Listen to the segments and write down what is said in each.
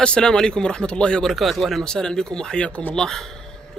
السلام عليكم ورحمة الله وبركاته. أهلا وسهلا بكم وحياكم الله.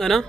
أنا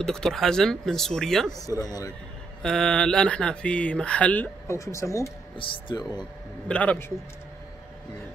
الدكتور حازم من سوريا. السلام عليكم. آه الآن إحنا في محل أو شو بسموه؟ استئو بالعربي شو؟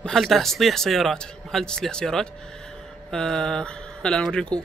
محل تصليح سيارات. محل تصليح سيارات. آه الآن أوريكم.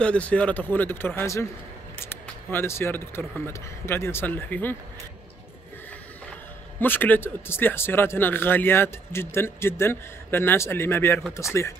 هذه السيارة أخونا الدكتور حازم وهذه السيارة الدكتور محمد. قاعدين نصلح فيهم. مشكلة تصليح السيارات هنا غاليات جدا جدا للناس اللي ما بيعرفوا التصليح.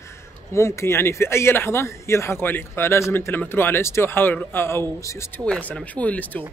وممكن يعني في أي لحظة يضحكوا عليك. فلازم أنت لما تروح على СТО حاول أو СТО يا زلمة شو هو ال СТО؟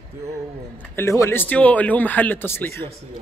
اللي هو ال СТО اللي هو محل التصليح.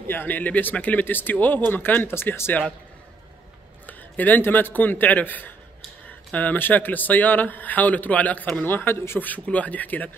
يعني اللي بيسمع كلمة СТО هو مكان تصليح السيارات. إذا أنت ما تكون تعرف مشاكل السيارة حاول تروح على أكثر من واحد وشوف شو كل واحد يحكي لك.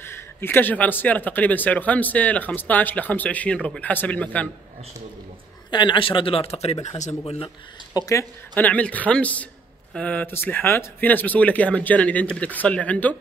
الكشف عن السيارة تقريبا سعره 5 ل 15 ل 25 روبل حسب المكان. 10 دولار يعني 10 دولار تقريبا حسب ما قلنا. Okay؟ أنا عملت خمس آه تصليحات في ناس بيسوي لك إياها مجانا إذا أنت بدك تصلح عنده.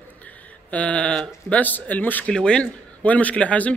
آه بس المشكلة وين؟ وين المشكلة حازم؟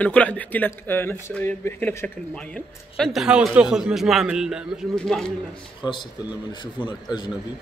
إنه كل واحد بيحكي لك آه نفس بيحكي لك شكل معين. فأنت حاول. تأخذ مجموعة من مجموعة من الناس. خاصة لما يشوفونك أجنبي.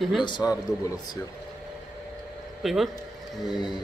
الأسعار double تصير. أيوه. و-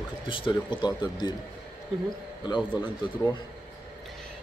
وقت تشتري قطع تبديل. الأفضل أنت تروح.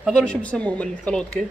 هذول شو بسموهم؟ ال колодки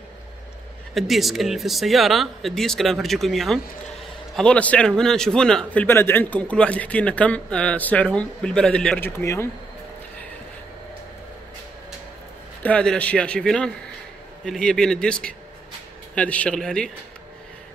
ال disc اللي في السيارة ال disc اللي بفرجيكم إياهم. هذول سعرهم هنا شوفونا في البلد عندكم كل واحد يحكي لنا كم آه، سعرهم بالبلد اللي ارجيكم إياهم. هذه الأشياء شايفينها اللي هي بين ال disc. هذه الشغلة هذه.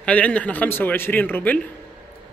هذه عندنا إحنا 25 روبل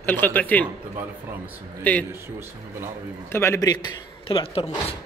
القطعتين. تبع الفرام اسمها إيه. شو اسمها بالعربي؟ ما. تبع ال brake تبع ال тормоз.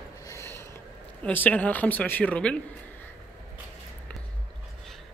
سعرها 25 روبل.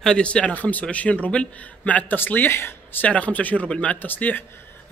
هذه سعرها 25 روبل مع التصليح سعرها 25 روبل مع التصليح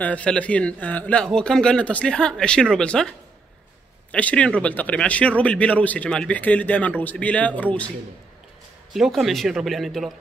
آه 30 آه لا هو كم قال لنا تصليحها؟ 20 روبل صح؟ 20 روبل تقريبا 20 روبل بيلاروسي يا جماعة اللي بيحكي لي دائما روسي بيلاروسي. هو كم 20 روبل يعني الدولار؟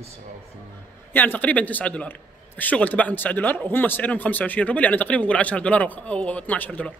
9 أو 8 يعني تقريبا 9 دولار. الشغل تبعهم 9 دولار وهم سعرهم 25 روبل يعني تقريبا نقول 10 دولار أو 12 دولار.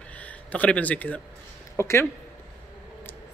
تقريبا زي كذا. okay.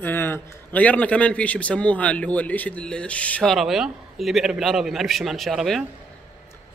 آه غيرنا كمان في شيء بسموها اللي هو الشيء ال шаровые اللي بيعرف بالعربي ما أعرفش معنى шаровые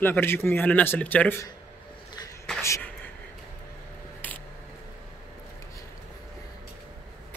لا افرجيكم إياها للناس اللي بتعرف.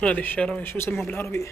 هذه الشاربية شو يسموها بالعربي؟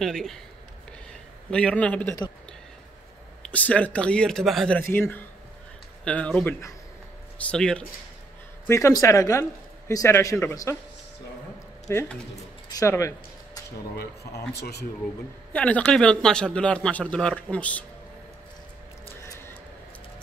هذه. غيرناها بدأت سعر التغيير تبعها 30 آه، روبل. الصغير وهي كم سعرها قال؟ هي سعرها 20 روبل صح؟ إيه؟ الشاربة شهر 25 روبل. يعني تقريبا 12 دولار 12 دولار ونص.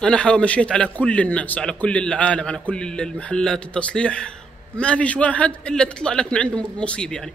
أنا مشيت على كل الناس على كل العالم على كل المحلات التصليح. ما فيش واحد إلا تطلع لك من عنده مصيبة يعني.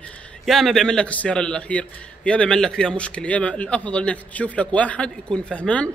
يا اما بيعمل لك السيارة للأخير يا بيعمل لك فيها مشكلة يا اما الأفضل إنك تشوف لك واحد يكون فهمان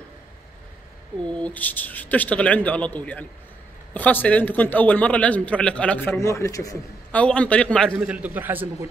وتشتغل عنده على طول يعني. وخاصة إذا أنت كنت أول مرة لازم تروح لك على أكثر من واحد تشوفه. أو عن طريق معرفة مثل الدكتور حازم بيقول.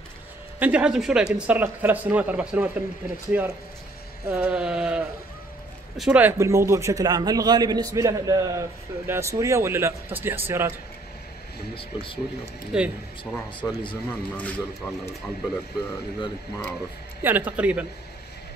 أنت حازم شو رأيك أنت صار لك ثلاث سنوات أربع سنوات تمت لك سيارة؟ آه شو رأيك بالموضوع بشكل عام؟ هل غالي بالنسبة لسوريا ولا لا؟ تصليح السيارات. بالنسبة لسوريا إيه. بصراحة صار لي زمان ما نزلت على البلد لذلك ما أعرف. يعني تقريبا.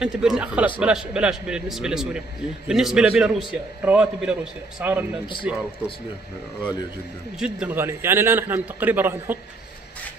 آه، خلاص. بلاش بلاش بالنسبة مم. لسوريا. بلاش. لبيلاروسيا رواتب بيلاروسيا أسعار التصليح. أسعار التصليح غالية جدا. جدا غالية. يعني الآن إحنا تقريبا راح نحط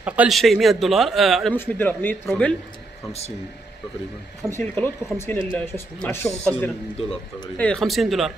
أقل شيء 100 دولار آه مش 100 دولار 100 روبل. 50 تقريبا. 50 الكالوت و50 ال- شو اسمه مع الشغل قصدنا 50 دولار تقريبا. إيه 50 دولار.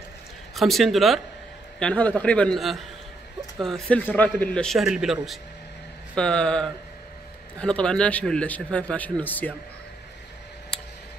50 دولار. يعني هذا تقريبا آه، ثلث الراتب الشهري البيلاروسي. ف إحنا طبعا ناشر الشفاف عشان الصيام؟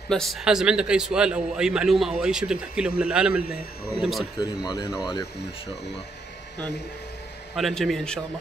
بس حازم عندك أي سؤال أو أي معلومة أو أي شيء بدك تحكي لهم للعالم اللي رمضان الكريم علينا وعليكم إن شاء الله. آمين. على الجميع إن شاء الله.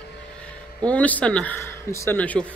ونستنى نستنى نشوف.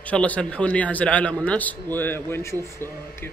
إن شاء الله يصلحوا لنا اياها العالم والناس و- ونشوف آه، كيف.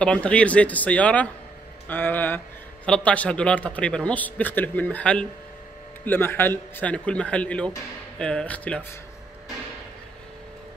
طبعا تغيير زيت السيارة آه، 13 دولار تقريبا ونص بيختلف من محل لمحل ثاني كل محل له آه، اختلاف.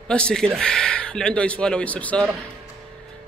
بس كده. اللي عنده أي سؤال أو أي استفسار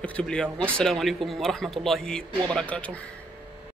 يكتب لي اياهم والسلام عليكم ورحمة الله وبركاته.